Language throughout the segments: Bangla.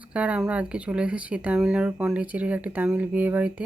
নমস্কার, আমরা আজকে চলে এসেছি তামিলনাড়ুর পন্ডিচেরির একটি তামিল বিয়ে বাড়িতে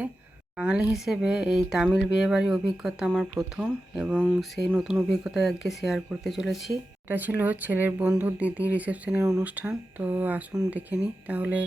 বাঙালি হিসেবে এই তামিল বিয়ে বাড়ির অভিজ্ঞতা আমার প্রথম এবং সেই নতুন অভিজ্ঞতায় আজকে শেয়ার করতে চলেছি। এটা ছিল ছেলের বন্ধুর দিদি রিসেপশনের অনুষ্ঠান, তো আসুন দেখে নিই তাহলে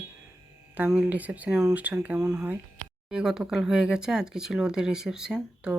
তামিল রিসেপশনের অনুষ্ঠান কেমন হয়। এই গতকাল হয়ে গেছে, আজকে ছিল ওদের রিসেপশন তো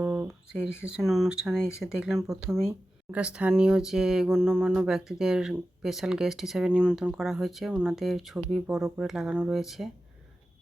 সেই রিসেপশন অনুষ্ঠানে এসে দেখলাম প্রথমেই এখানকার স্থানীয় যে গণ্যমান্য ব্যক্তিদের স্পেশাল গেস্ট হিসাবে নিমন্ত্রণ করা হয়েছে, ওনাদের ছবি বড় করে লাগানো রয়েছে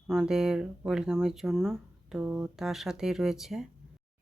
ওনাদের ওয়েলকামের জন্য। তো তার সাথেই রয়েছে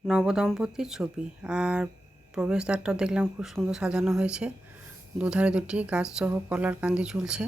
নবদম্পতির ছবি। আর প্রবেশদ্বারটা দেখলাম খুব সুন্দর সাজানো হয়েছে। দুধারে দুটি গাছসহ কলার কান্দি ঝুলছে।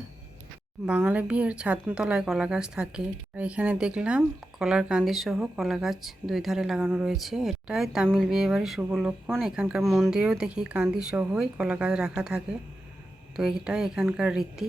বাঙালি বিয়ের ছাদতলায় কলা গাছ থাকে। এখানে দেখলাম কলার কান্দি সহ কলা গাছ দুই ধারে লাগানো রয়েছে। এটাই তামিল বিয়ে বাড়ির শুভ লক্ষণ। এখানকার মন্দিরেও দেখি কান্দি সহই কলা গাছ রাখা থাকে। তো এটাই এখানকার রীতি।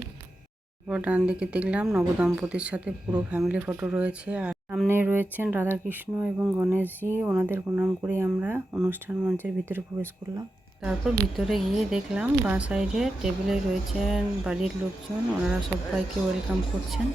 তারপর ডান দিকে দেখলাম নবদম্পতির সাথে পুরো ফ্যামিলি ফটো রয়েছে। আর সামনে রয়েছেন রাধাকৃষ্ণ এবং গণেশজি। ওনাদের প্রণাম করে আমরা অনুষ্ঠান মঞ্চের ভিতরে প্রবেশ করলাম। তারপর ভিতরে গিয়ে দেখলাম বাঁ সাইডে টেবিলে রয়েছেন বাড়ির লোকজন, ওনারা সবাইকে ওয়েলকাম করছেন।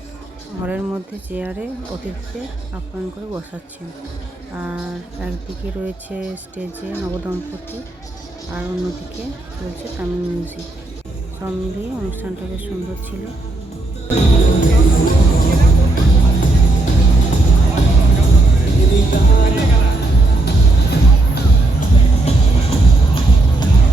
ঘরের মধ্যে চেয়ারে অতিথিকে আপ্যায়ন করে বসাচ্ছেন। আর একদিকে রয়েছে স্টেজে নবদম্পতি আর অন্যদিকে রয়েছে তামিল মিউজিক। সব মিলিয়ে অনুষ্ঠানটা বেশ সুন্দর ছিল।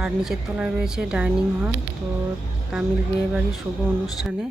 আর নিচের তলায় রয়েছে ডাইনিং হল তো তামিল বিয়ে বাড়ির শুভ অনুষ্ঠানে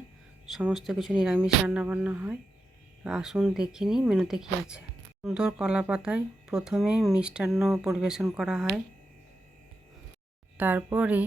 সমস্ত কিছু নিরামিষ রান্নাবান্না হয়। তো আসুন দেখে নিই মেনুতে কী আছে। সুন্দর কলা পাতায় প্রথমে মিষ্টান্ন পরিবেশন করা হয়। তারপরে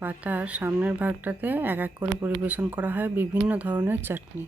পাতার সামনের ভাগটাতে এক এক করে পরিবেশন করা হয় বিভিন্ন ধরনের চাটনি।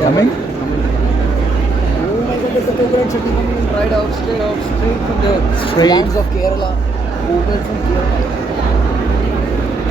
Coming? Coconut chutney coming in right out, straight out, straight from the Straight. lands of Kerala. Open from Kerala.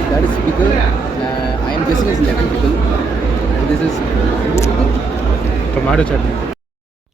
That is pickle. Uh, I am guessing it's lemon pickle. And this is tomato chutney.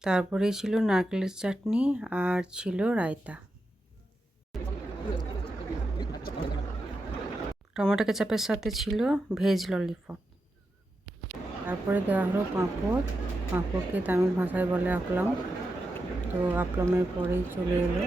তারপরে ছিল নারকেলের চাটনি আর ছিল রায়তা টমেটো কেচাপের সাথে ছিল ভেজ ললিপপ তারপরে দেওয়া হলো পাঁপড় পাঁপড়কে তামিল ভাষায় বলে আপলাম তো আপলামের পরেই চলে এলো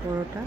পরোটা।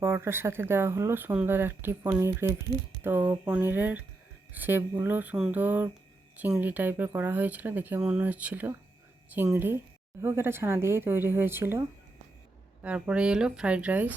পরোটার সাথে দেওয়া হলো সুন্দর একটি পনির গ্রেভি। তো পনিরের শেপগুলো সুন্দর চিংড়ি টাইপের করা হয়েছিল, দেখে মনে হচ্ছিল চিংড়ি। হোক, এটা ছানা দিয়েই তৈরি হয়েছিল। তারপরে এলো ফ্রাইড রাইস।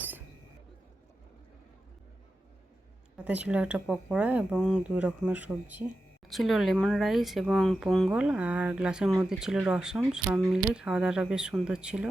সাথে ছিল একটা পকোড়া এবং দুই রকমের সবজি। ছিল লেমন রাইস এবং পোঙ্গল আর গ্লাসের মধ্যে ছিল রসম সব মিলে খাওয়া দাওয়াটা বেশ সুন্দর ছিল।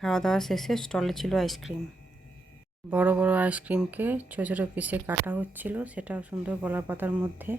খাওয়া দাওয়া শেষে স্টলে ছিল আইসক্রিম। বড় বড় আইসক্রিমকে ছোটো ছোটো পিসে কাটা হচ্ছিল সেটাও সুন্দর গলার পাতার মধ্যে।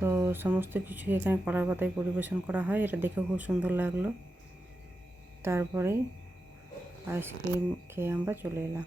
তো সমস্ত কিছু এখানে কলার পাতায় পরিবেশন করা হয়, এটা দেখে খুব সুন্দর লাগল। তারপরেই আইসক্রিম খেয়ে আমরা চলে এলাম।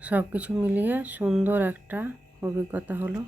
সব কিছু মিলিয়ে সুন্দর একটা অভিজ্ঞতা হলো।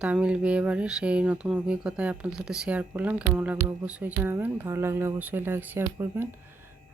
তামিল বিয়ে বিয়েবাড়ির সেই নতুন অভিজ্ঞতায় আপনাদের সাথে শেয়ার করলাম। কেমন লাগল অবশ্যই জানাবেন। ভালো লাগলে অবশ্যই লাইক শেয়ার করবেন।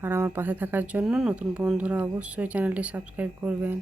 আর আমার পাশে থাকার জন্য নতুন বন্ধুরা অবশ্যই চ্যানেলটি সাবস্ক্রাইব করবেন।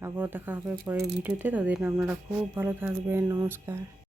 আবার দেখা হবে পরের ভিডিওতে তাদের আপনারা খুব ভালো থাকবেন। নমস্কার।